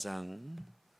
장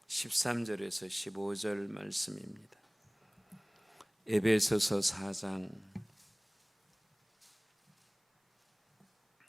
13절에서 15절 말씀입니다. 에베소서 4장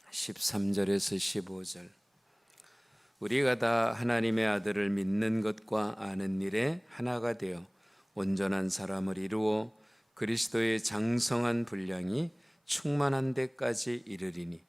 13절에서 15절 우리가 다 하나님의 아들을 믿는 것과 아는 일에 하나가 되어 온전한 사람을 이루어 그리스도의 장성한 분량이 충만한 데까지 이르리니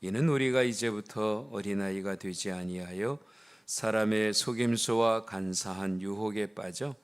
이는 우리가 이제부터 어린아이가 되지 아니하여 사람의 속임수와 간사한 유혹에 빠져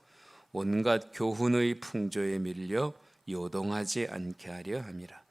온갖 교훈의 풍조에 밀려 요동하지 않게 하려 함이라.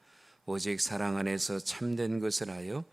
오직 사랑 안에서 참된 것을 하여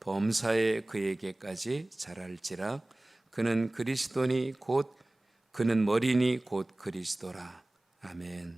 범사에 그에게까지 자랄지라. 그는 그리스도니 곧 그는 머리니 곧 그리스도라. 아멘.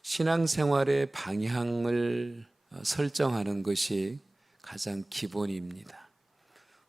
신앙생활의 방향을 설정하는 것이 가장 기본입니다.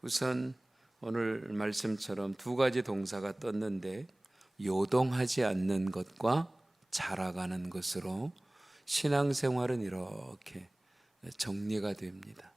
우선 오늘 말씀처럼 두 가지 동사가 떴는데 요동하지 않는 것과 자라가는 것으로 신앙생활은 이렇게 정리가 됩니다.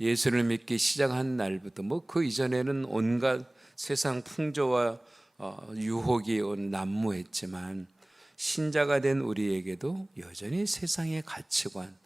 예수를 믿기 시작한 날부터 뭐 그 이전에는 온갖 세상 풍조와 어, 유혹이 온 난무했지만 신자가 된 우리에게도 여전히 세상의 가치관,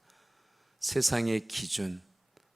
세상의 기준,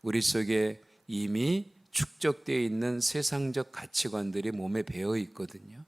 우리 속에 이미 축적되어 있는 세상적 가치관들이 몸에 배어 있거든요.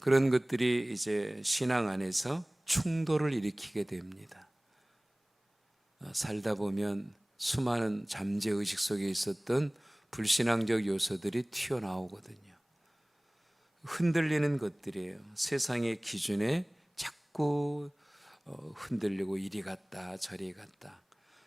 그런 것들이 이제 신앙 안에서 충돌을 일으키게 됩니다. 어, 살다 보면 수많은 잠재 의식 속에 있었던 불신앙적 요소들이 튀어나오거든요. 흔들리는 것들이에요. 세상의 기준에 자꾸 어, 흔들리고 이리 갔다 저리 갔다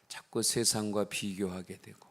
자꾸 세상과 비교하게 되고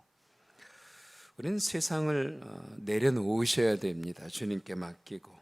우리는 세상을 어, 내려놓으셔야 됩니다. 주님께 맡기고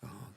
어,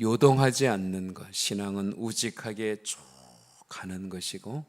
요동하지 않는 것 신앙은 우직하게 쭉 가는 것이고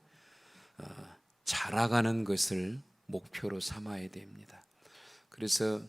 자라가는 것을 목표로 삼아야 됩니다. 그래서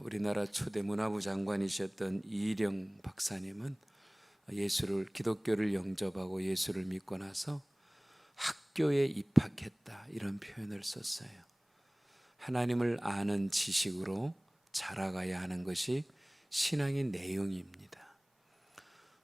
우리나라 초대 문화부 장관이셨던 이일영 박사님은 예수를 기독교를 영접하고 예수를 믿고 나서 학교에 입학했다 이런 표현을 썼어요. 하나님을 아는 지식으로 자라가야 하는 것이 신앙의 내용입니다.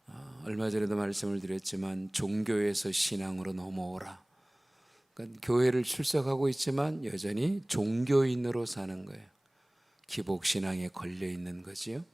어, 얼마 전에도 말씀을 드렸지만 종교에서 신앙으로 넘어오라. 그러니까 교회를 출석하고 있지만 여전히 종교인으로 사는 거예요. 기복 신앙에 걸려 있는 거지요.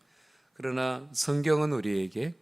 그러나 성경은 우리에게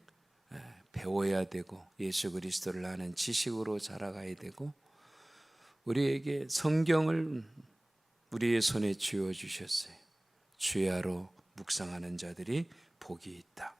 배워야 되고 예수 그리스도를 아는 지식으로 자라가야 되고 우리에게 성경을 우리의 손에 쥐어 주셨어요. 주야로 묵상하는 자들이 복이 있다.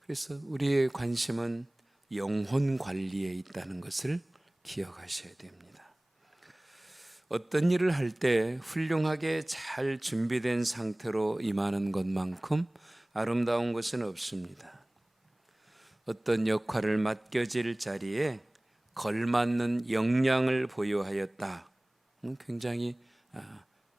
그래서 우리의 관심은 영혼 관리에 있다는 것을 기억하셔야 됩니다. 어떤 일을 할 때 훌륭하게 잘 준비된 상태로 임하는 것만큼 아름다운 것은 없습니다. 어떤 역할을 맡겨질 자리에 걸맞는 역량을 보유하였다. 음, 굉장히 아,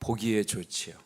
보기에 좋지요.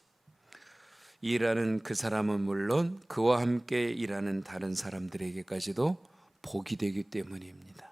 일하는 그 사람은 물론 그와 함께 일하는 다른 사람들에게까지도 복이 되기 때문입니다.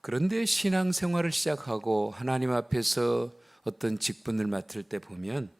그런데 신앙생활을 시작하고 하나님 앞에서 어떤 직분을 맡을 때 보면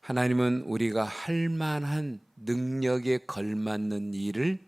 하나님은 우리가 할 만한 능력에 걸맞는 일을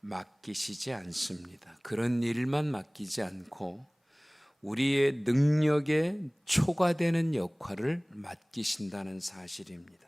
맡기시지 않습니다. 그런 일만 맡기지 않고 우리의 능력에 초과되는 역할을 맡기신다는 사실입니다.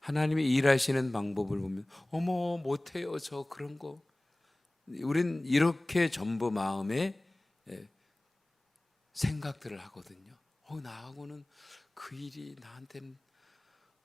하나님이 일하시는 방법을 보면 어머 못해요 저 그런 거 우린 이렇게 전부 마음에 예, 생각들을 하거든요. 어 나하고는 그 일이 나한테는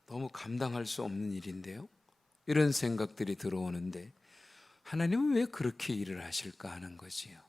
너무 감당할 수 없는 일인데요. 이런 생각들이 들어오는데 하나님은 왜 그렇게 일을 하실까 하는 거지요.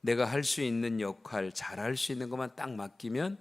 내가 할 수 있는 역할, 잘할 수 있는 것만 딱 맡기면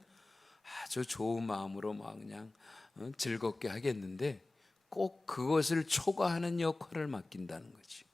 아주 좋은 마음으로 막 그냥 어, 즐겁게 하겠는데 꼭 그것을 초과하는 역할을 맡긴다는 거지.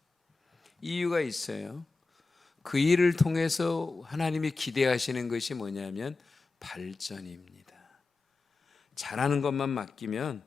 이유가 있어요. 그 일을 통해서 하나님이 기대하시는 것이 뭐냐면 발전입니다. 잘하는 것만 맡기면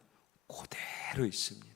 그대로 있습니다.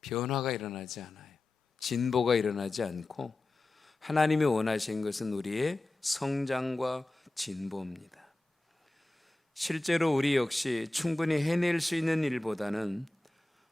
변화가 일어나지 않아요. 진보가 일어나지 않고 하나님이 원하신 것은 우리의 성장과 진보입니다. 실제로 우리 역시 충분히 해낼 수 있는 일보다는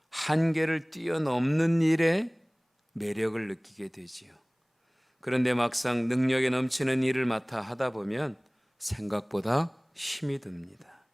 한계를 뛰어넘는 일에 매력을 느끼게 되지요. 그런데 막상 능력에 넘치는 일을 맡아 하다 보면 생각보다 힘이 듭니다.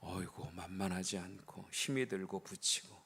어이고 만만하지 않고 힘이 들고 붙이고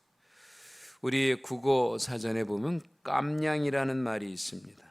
우리 국어 사전에 보면 깜냥이라는 말이 있습니다.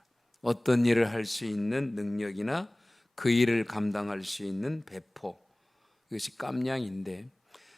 어떤 일을 할 수 있는 능력이나 그 일을 감당할 수 있는 배포 이것이 깜냥인데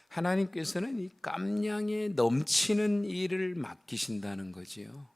하나님께서는 이 깜냥에 넘치는 일을 맡기신다는 거지요.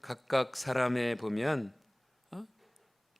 각각 사람에 보면 어?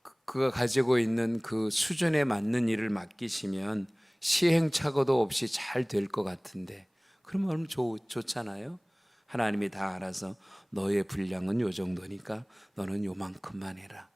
그- 그가 가지고 있는 그 수준에 맞는 일을 맡기시면 시행착오도 없이 잘 될 것 같은데 그러면 얼마나 좋, 좋잖아요. 하나님이 다 알아서 너의 분량은 요 정도니까 너는 요만큼만 해라.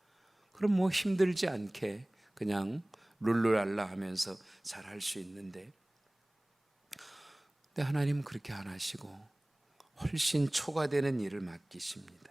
그럼 뭐 힘들지 않게 그냥 룰루랄라 하면서 잘 할 수 있는데 근데 하나님은 그렇게 안 하시고 훨씬 초과되는 일을 맡기십니다.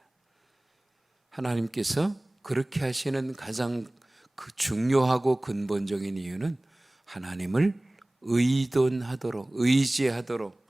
하나님께서 그렇게 하시는 가장 그 중요하고 근본적인 이유는 하나님을 의존하도록 의지하도록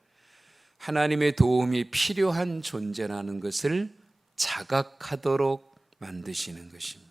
하나님의 도움이 필요한 존재라는 것을 자각하도록 만드시는 것입니다.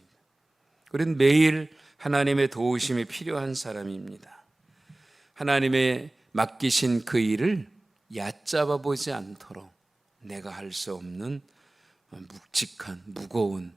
우리는 매일 하나님의 도우심이 필요한 사람입니다. 하나님의 맡기신 그 일을 얕잡아 보지 않도록 내가 할 수 없는 묵직한 무거운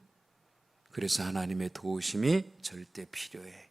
그래서 하나님의 도우심이 절대 필요해.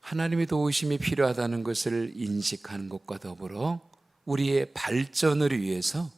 하나님의 도우심이 필요하다는 것을 인식하는 것과 더불어 우리의 발전을 위해서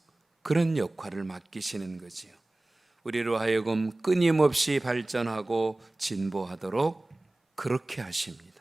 그런 역할을 맡기시는 거지요. 우리로 하여금 끊임없이 발전하고 진보하도록 그렇게 하십니다.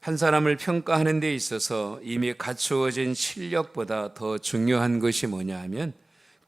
한 사람을 평가하는 데 있어서 이미 갖추어진 실력보다 더 중요한 것이 뭐냐 하면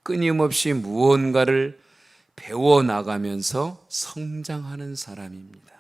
끊임없이 무언가를 배워 나가면서 성장하는 사람입니다.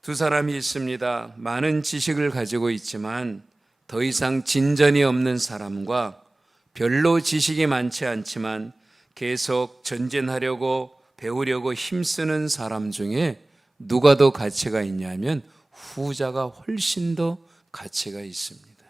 두 사람이 있습니다. 많은 지식을 가지고 있지만 더 이상 진전이 없는 사람과 별로 지식이 많지 않지만 계속 전진하려고 배우려고 힘쓰는 사람 중에 누가 더 가치가 있냐면 후자가 훨씬 더 가치가 있습니다.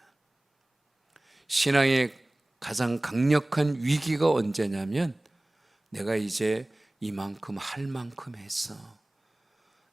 신앙의 가장 강력한 위기가 언제냐면 내가 이제 이만큼 할 만큼 했어.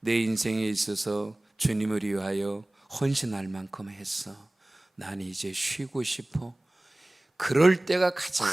내 인생에 있어서 주님을 위하여 헌신할 만큼 했어. 난 이제 쉬고 싶어. 그럴 때가 가장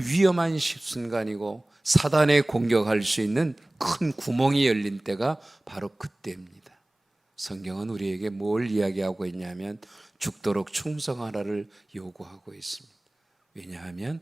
위험한 순간이고 사단에 공격할 수 있는 큰 구멍이 열린 때가 바로 그때입니다. 성경은 우리에게 뭘 이야기하고 있냐면 죽도록 충성하라를 요구하고 있습니다. 왜냐하면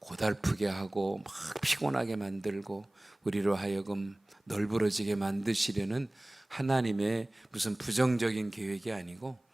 고달프게 하고 막 피곤하게 만들고 우리로 하여금 널브러지게 만드시려는 하나님의 무슨 부정적인 계획이 아니고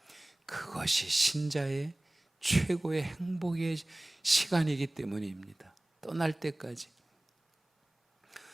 그것이 신자의 최고의 행복의 시간이기 때문입니다. 떠날 때까지.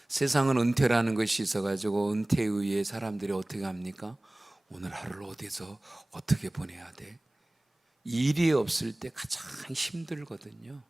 세상은 은퇴라는 것이 있어가지고 은퇴 후에 사람들이 어떻게 합니까? 오늘 하루를 어디서 어떻게 보내야 돼? 일이 없을 때 가장 힘들거든요.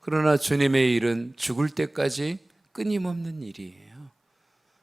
그러나 주님의 일은 죽을 때까지 끊임없는 일이에요.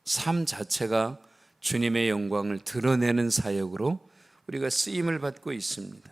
삶 자체가 주님의 영광을 드러내는 사역으로 우리가 쓰임을 받고 있습니다.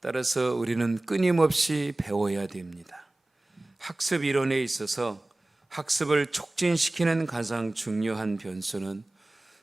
따라서 우리는 끊임없이 배워야 됩니다. 학습 이론에 있어서 학습을 촉진시키는 가장 중요한 변수는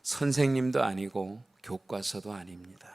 선생님도 아니고 교과서도 아닙니다.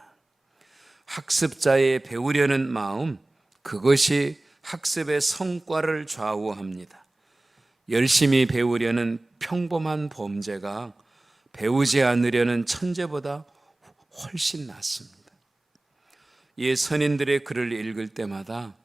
학습자의 배우려는 마음, 그것이 학습의 성과를 좌우합니다. 열심히 배우려는 평범한 범죄가 배우지 않으려는 천재보다 훨씬 낫습니다. 이 선인들의 글을 읽을 때마다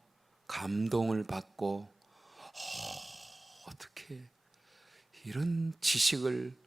감동을 받고 어, 떻게 이런 지식을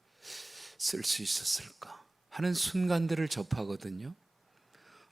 쓸 수 있었을까 하는 순간들을 접하거든요.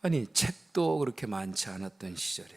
아니 책도 그렇게 많지 않았던 시절에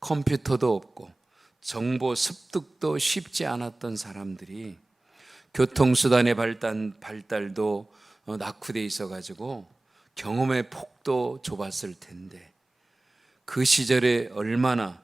컴퓨터도 없고 정보 습득도 쉽지 않았던 사람들이 교통수단의 발달, 발달도 어, 낙후돼 있어가지고 경험의 폭도 좁았을 텐데 그 시절에 얼마나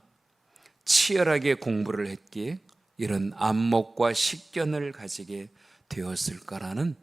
치열하게 공부를 했기에 이런 안목과 식견을 가지게 되었을까라는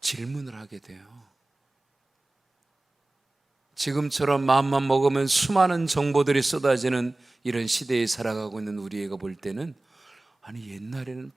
질문을 하게 돼요. 지금처럼 마음만 먹으면 수많은 정보들이 쏟아지는 이런 시대에 살아가고 있는 우리가 볼 때는 아니 옛날에는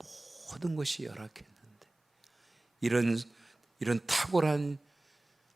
모든 것이 열악했는데 이런 이런 탁월한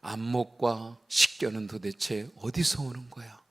안목과 식견은 도대체 어디서 오는 거야?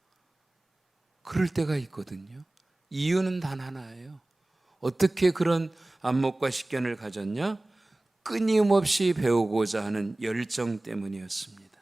그럴 때가 있거든요. 이유는 단 하나예요. 어떻게 그런 안목과 식견을 가졌냐? 끊임없이 배우고자 하는 열정 때문이었습니다.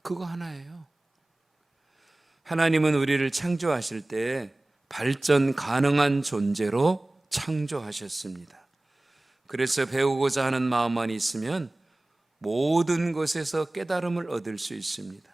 그거 하나예요. 하나님은 우리를 창조하실 때 발전 가능한 존재로 창조하셨습니다. 그래서 배우고자 하는 마음만 있으면 모든 것에서 깨달음을 얻을 수 있습니다.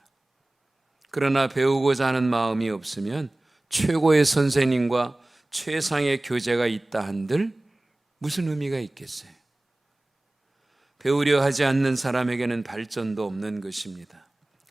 그러나 배우고자 하는 마음이 없으면 최고의 선생님과 최상의 교재가 있다 한들 무슨 의미가 있겠어요? 배우려 하지 않는 사람에게는 발전도 없는 것입니다.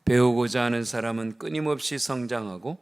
배우고자 하는 사람은 끊임없이 성장하고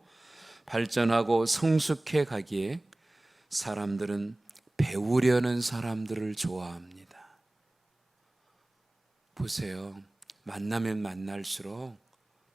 발전하고 성숙해 가기에 사람들은 배우려는 사람들을 좋아합니다. 보세요. 만나면 만날수록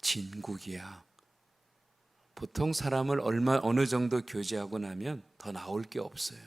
진국이야. 보통 사람을 얼마 어느 정도 교제하고 나면 더 나올 게 없어요.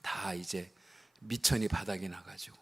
다 이제 미천이 바닥이 나가지고.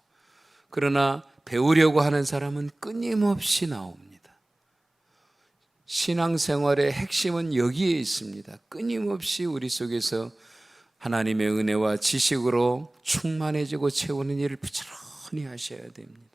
그러나 배우려고 하는 사람은 끊임없이 나옵니다. 신앙생활의 핵심은 여기에 있습니다. 끊임없이 우리 속에서 하나님의 은혜와 지식으로 충만해지고 채우는 일을 부지런히 하셔야 됩니다.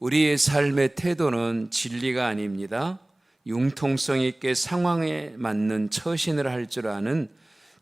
우리의 삶의 태도는 진리가 아닙니다. 융통성 있게 상황에 맞는 처신을 할 줄 아는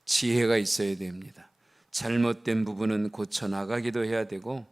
지혜가 있어야 됩니다. 잘못된 부분은 고쳐 나가기도 해야 되고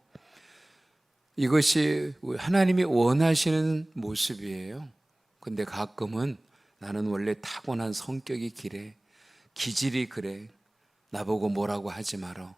이것이 하나님이 원하시는 모습이에요. 근데 가끔은 나는 원래 타고난 성격이 기래. 기질이 그래. 나보고 뭐라고 하지 마라.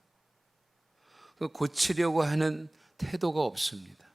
그 고치려고 하는 태도가 없습니다.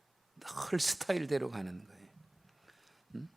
늘 스타일대로 가는 거예요. 음?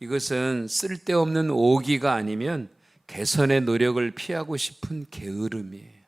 이것은 쓸데없는 오기가 아니면 개선의 노력을 피하고 싶은 게으름이에요.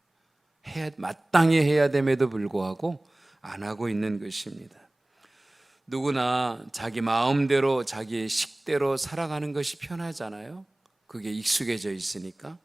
해야, 마땅히 해야 됨에도 불구하고 안 하고 있는 것입니다. 누구나 자기 마음대로 자기 식대로 살아가는 것이 편하잖아요. 그게 익숙해져 있으니까.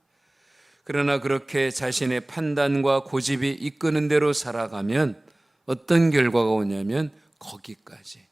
그러나 그렇게 자신의 판단과 고집이 이끄는 대로 살아가면 어떤 결과가 오냐면 거기까지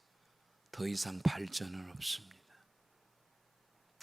더 이상 발전은 없습니다.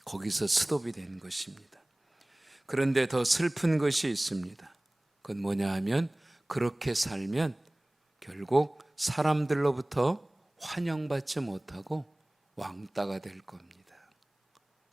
거기서 스톱이 되는 것입니다. 그런데 더 슬픈 것이 있습니다. 그건 뭐냐 하면 그렇게 살면 결국 사람들로부터 환영받지 못하고 왕따가 될 겁니다.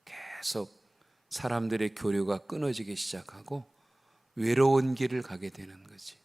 계속 사람들의 교류가 끊어지기 시작하고 외로운 길을 가게 되는 거지.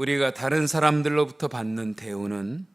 우리가 다른 사람들로부터 받는 대우는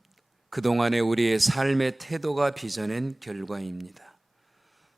그동안의 우리의 삶의 태도가 빚어낸 결과입니다.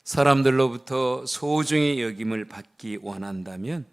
사람들로부터 소중히 여김을 받기 원한다면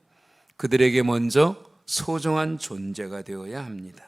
그들에게 먼저 소중한 존재가 되어야 합니다.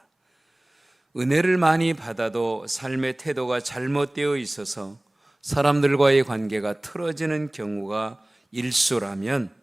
은혜를 많이 받아도 삶의 태도가 잘못되어 있어서 사람들과의 관계가 틀어지는 경우가 일수라면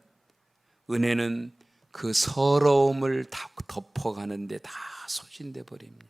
은혜는 그 서러움을 다 덮어가는데 다 소진돼 버립니다.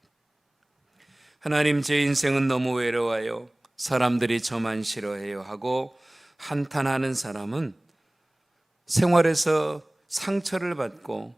하나님 제 인생은 너무 외로워요. 사람들이 저만 싫어해요 하고 한탄하는 사람은 생활에서 상처를 받고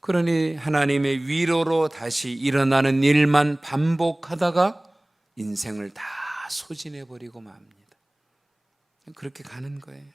그러니 하나님의 위로로 다시 일어나는 일만 반복하다가 인생을 다 소진해 버리고 맙니다. 그렇게 가는 거예요.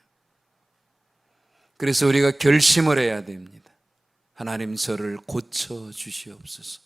그래서 우리가 결심을 해야 됩니다. 하나님 저를 고쳐 주시옵소서.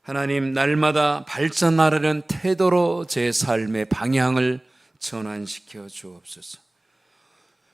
하나님 날마다 발전하려는 태도로 제 삶의 방향을 전환시켜 주옵소서.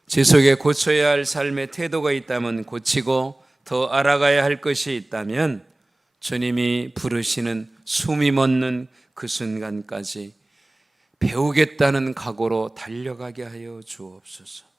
제 속에 고쳐야 할 삶의 태도가 있다면 고치고 더 알아가야 할 것이 있다면 주님이 부르시는 숨이 멎는 그 순간까지 배우겠다는 각오로 달려가게 하여 주옵소서.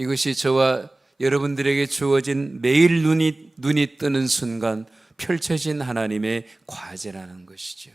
이것이 저와 여러분들에게 주어진 매일 눈이, 눈이 뜨는 순간 펼쳐진 하나님의 과제라는 것이죠.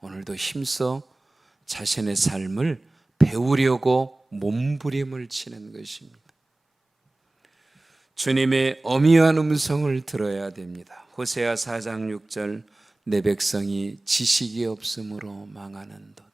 오늘도 힘써 자신의 삶을 배우려고 몸부림을 치는 것입니다. 주님의 어미한 음성을 들어야 됩니다. 호세아 4장 6절 내 백성이 지식이 없으므로 망하는도다.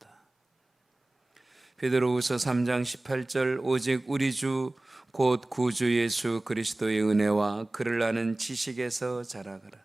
베드로후서 3장 18절 오직 우리 주 곧 구주 예수 그리스도의 은혜와 그를 아는 지식에서 자라가라.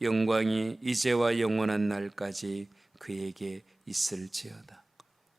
영광이 이제와 영원한 날까지 그에게 있을지어다.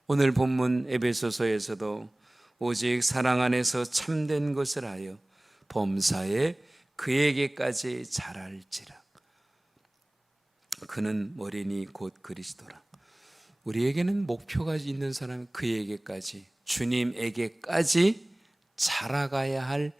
오늘 본문 에베소서에서도 오직 사랑 안에서 참된 것을 하여 범사에 그에게까지 자랄지라. 그는 머리니 곧 그리스도라. 우리에게는 목표가 있는 사람 그에게까지 주님에게까지 자라가야 할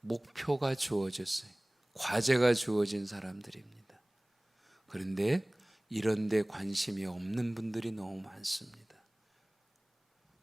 목표가 주어졌어요. 과제가 주어진 사람들입니다. 그런데 이런 데 관심이 없는 분들이 너무 많습니다.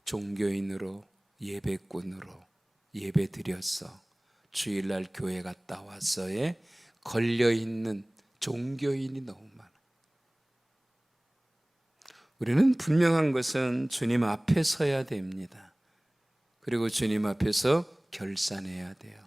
종교인으로 예배꾼으로 예배 드렸어. 주일날 교회 갔다 왔어에 걸려 있는 종교인이 너무 많아. 우리는 분명한 것은 주님 앞에 서야 됩니다. 그리고 주님 앞에서 결산해야 돼요.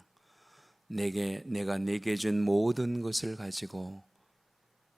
내게 내가 내게 준 모든 것을 가지고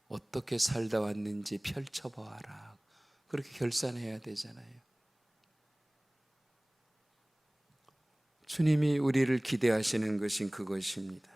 어떻게 살다 왔는지 펼쳐 보아라. 그렇게 결산해야 되잖아요. 주님이 우리를 기대하시는 것인 그것입니다.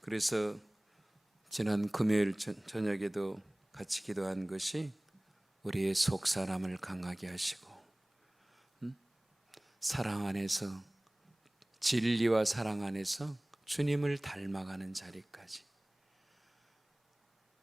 그래서 지난 금요일 저녁에도 같이 기도한 것이 우리의 속 사람을 강하게 하시고 음? 사랑 안에서 진리와 사랑 안에서 주님을 닮아가는 자리까지.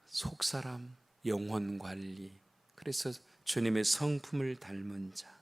속 사람 영혼 관리. 그래서 주님의 성품을 닮은 자.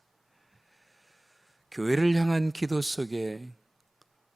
교회를 향한 기도 속에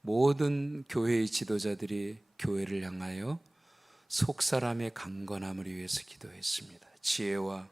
모든 교회의 지도자들이 교회를 향하여 속 사람의 강건함을 위해서 기도했습니다. 지혜와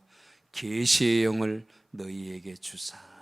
계시의 영을 너희에게 주사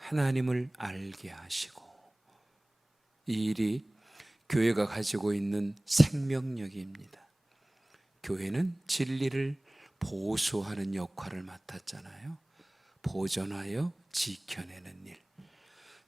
하나님을 알게 하시고 이 일이 교회가 가지고 있는 생명력입니다. 교회는 진리를 보수하는 역할을 맡았잖아요. 보존하여 지켜내는 일.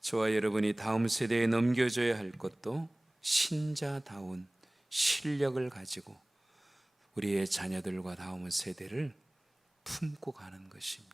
저와 여러분이 다음 세대에 넘겨줘야 할 것도 신자다운 실력을 가지고 우리의 자녀들과 다음 세대를 품고 가는 것입니다.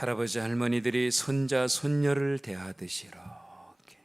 할아버지 할머니들이 손자 손녀를 대하듯이 이렇게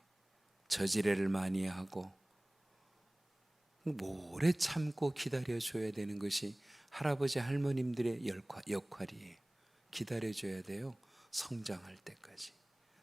저지레를 많이 하고 오래 참고 기다려 줘야 되는 것이 할아버지 할머님들의 역할이에요. 기다려 줘야 돼요. 성장할 때까지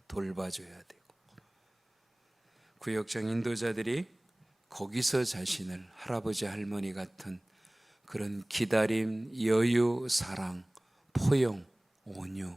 돌봐줘야 되고 구역장 인도자들이 거기서 자신을 할아버지 할머니 같은 그런 기다림, 여유, 사랑, 포용, 온유,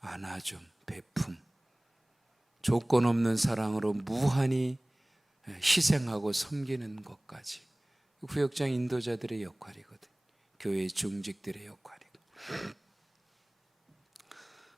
안아줌, 베품, 조건 없는 사랑으로 무한히 희생하고 섬기는 것까지 구역장 인도자들의 역할이거든. 교회 중직들의 역할이고.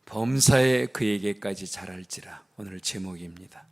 범사에 그에게까지 자랄지라 오늘 제목입니다.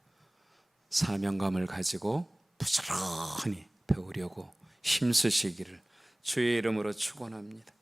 사명감을 가지고 부지런히 배우려고 힘쓰시기를 주의 이름으로 축원합니다.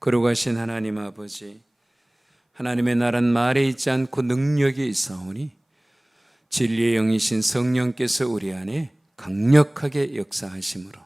거룩하신 하나님 아버지 하나님의 나라는 말에 있지 않고 능력이 있사오니 진리의 영이신 성령께서 우리 안에 강력하게 역사하심으로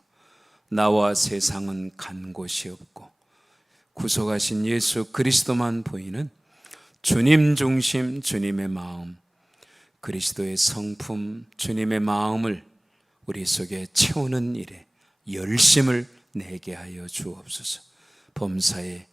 나와 세상은 간 곳이 없고 구속하신 예수 그리스도만 보이는 주님 중심 주님의 마음 그리스도의 성품 주님의 마음을 우리 속에 채우는 일에 열심을 내게 하여 주옵소서. 범사에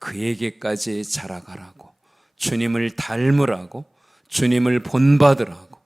그에게까지 자라가라고 주님을 닮으라고 주님을 본받으라고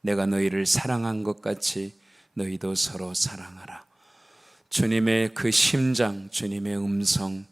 내가 너희를 사랑한 것 같이 너희도 서로 사랑하라. 주님의 그 심장, 주님의 음성,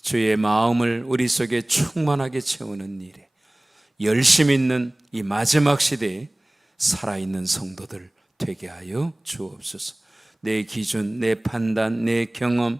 주의 마음을 우리 속에 충만하게 채우는 일에 열심 있는 이 마지막 시대에 살아있는 성도들 되게 하여 주옵소서. 내 기준, 내 판단, 내 경험,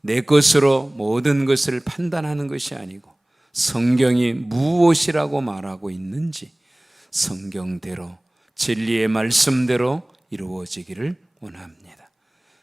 내 것으로 모든 것을 판단하는 것이 아니고 성경이 무엇이라고 말하고 있는지 성경대로 진리의 말씀대로 이루어지기를 원합니다.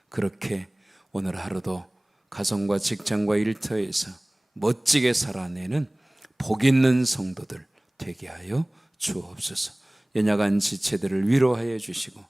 그렇게 오늘 하루도 가정과 직장과 일터에서 멋지게 살아내는 복 있는 성도들 되게 하여 주옵소서. 연약한 지체들을 위로하여 주시고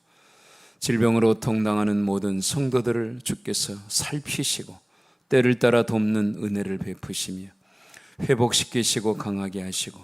질병으로 통당하는 모든 성도들을 주께서 살피시고 때를 따라 돕는 은혜를 베푸시며 회복시키시고 강하게 하시고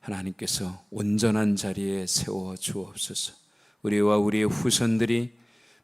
하나님께서 온전한 자리에 세워 주옵소서. 우리와 우리의 후손들이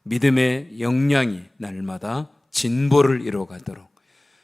믿음의 역량이 날마다 진보를 이뤄가도록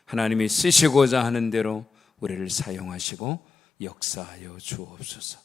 하나님이 쓰시고자 하는 대로 우리를 사용하시고 역사하여 주옵소서.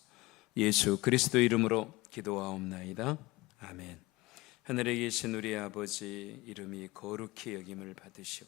예수 그리스도 이름으로 기도하옵나이다. 아멘. 하늘에 계신 우리 아버지 이름이 거룩히 여김을 받으시오.